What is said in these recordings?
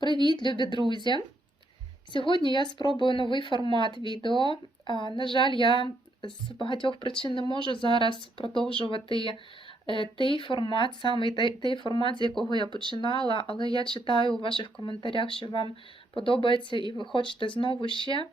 Привіт, любі друзі! Сьогодні я спробую новий формат відео. На жаль, я з багатьох причин не можу зараз продовжувати е, той формат, саме той, формат, з якого я починала, але я читаю у ваших коментарях, що вам подобається і ви хочете знову ще.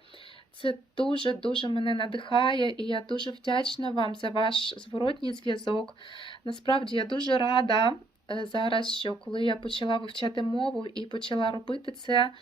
Це дуже-дуже мене надихає, і я дуже вдячна вам за ваш зворотній зв'язок. Насправді я дуже рада зараз, що коли я почала вивчати мову і почала робити це,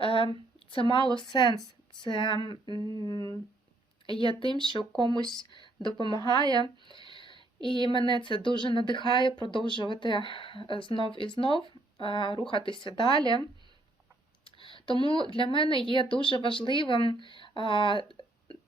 е, це мало сенс. Це є тим, що комусь допомагає. І мене це дуже надихає продовжувати е, знов і знов е, рухатися далі. Тому для мене є дуже важливим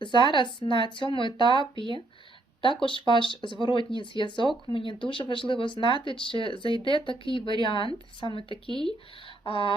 зараз на цьому етапі також ваш зворотній зв'язок. Мені дуже важливо знати, чи зайде такий варіант, саме такий,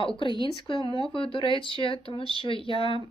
українською мовою, до речі, тому що я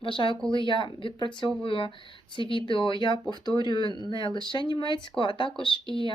вважаю, коли я відпрацьовую ці відео, я повторюю не лише німецьку, а також і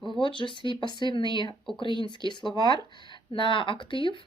виводжу свій пасивний український словар на актив,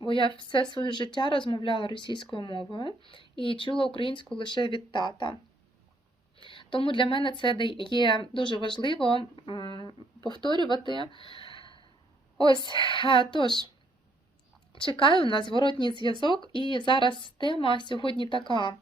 бо я все своє життя розмовляла російською мовою і чула українську лише від тата. Тому для мене це є дуже важливо повторювати. Ось, тож, чекаю на зворотній зв'язок, і зараз тема сьогодні така.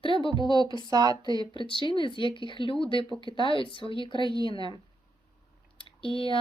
Треба було описати причини, з яких люди покидають свої країни. І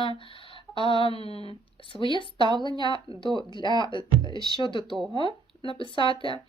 своє ставлення до, для, е, щодо того написати.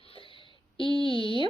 І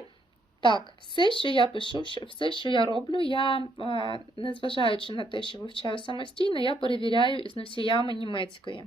так, все, що я пишу, все, що я роблю, я, е, незважаючи на те, що вивчаю самостійно, я перевіряю із носіями німецької.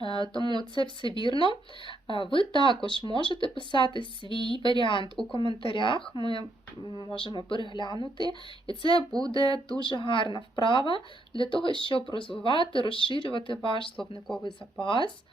Е, Тому це все вірно. Е, Ви також можете писати свій варіант у коментарях. Ми можемо переглянути. І це буде дуже гарна вправа для того, щоб розвивати, розширювати ваш словниковий запас.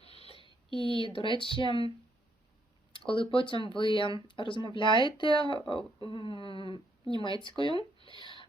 І, до речі, коли потім ви розмовляєте е, німецькою,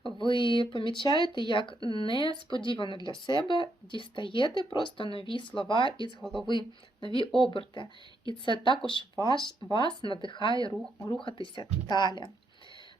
ви помічаєте, як несподівано для себе дістаєте просто нові слова із голови, нові оберти. І це також вас, вас надихає рух, рухатися далі.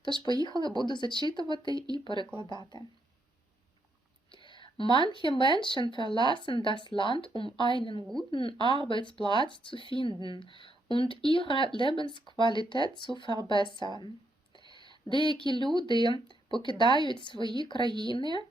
Тож, поїхали, буду зачитувати і перекладати. Manche Menschen verlassen das Land, um einen guten Arbeitsplatz zu finden und ihre Lebensqualität zu verbessern. Деякі люди покидають свої країни,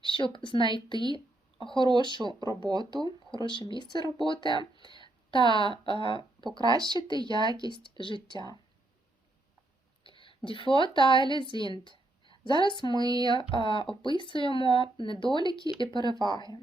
щоб знайти хорошу роботу, хороше місце роботи та е, покращити якість життя. Die Vorteile sind. Зараз ми е, описуємо недоліки і переваги.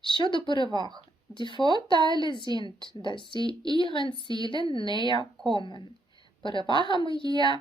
Щодо переваг. Die Vorteile sind, dass sie ihren Zielen näher kommen. Перевагами є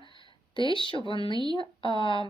те, що вони, а,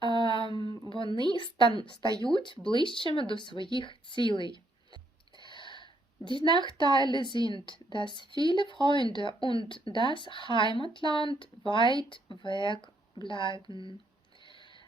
а, вони стають ближчими до своїх цілей. Die Nachteile sind, dass viele Freunde und das Heimatland weit weg bleiben.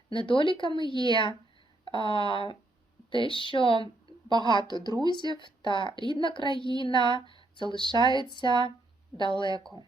Недоліками є а, те, що багато друзів та рідна країна залишаються далеко.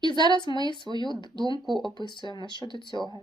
І зараз ми свою думку описуємо щодо цього.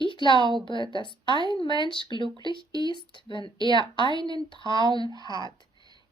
Ich glaube, dass ein Mensch glücklich ist, wenn er einen Traum hat.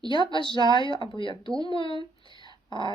Я вважаю або я думаю,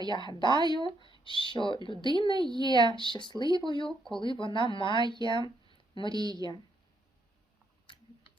я гадаю, що людина є щасливою, коли вона має мрії.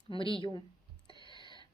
Мрію.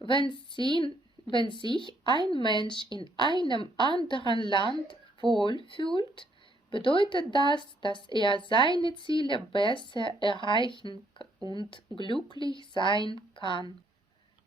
Wenn, sie, wenn sich ein Mensch in einem anderen Land wohlfühlt, bedeutet das, dass er seine Ziele besser erreichen und glücklich sein kann.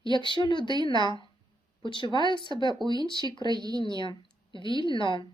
Якщо людина почуває себе у іншій країні вільно,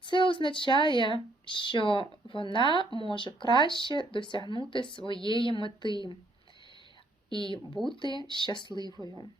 це означає, що вона може краще досягнути своєї мети і бути щасливою.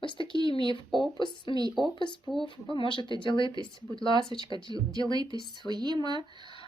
Ось такий мій опис, мій опис був. Ви можете ділитись, будь ласка, ділитись своїми.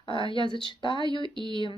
Е, Я зачитаю і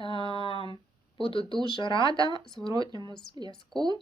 е, Буду дуже рада зворотньому зв'язку.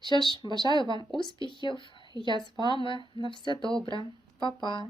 Що ж, бажаю вам успіхів. Я з вами. На все добре. Па-па.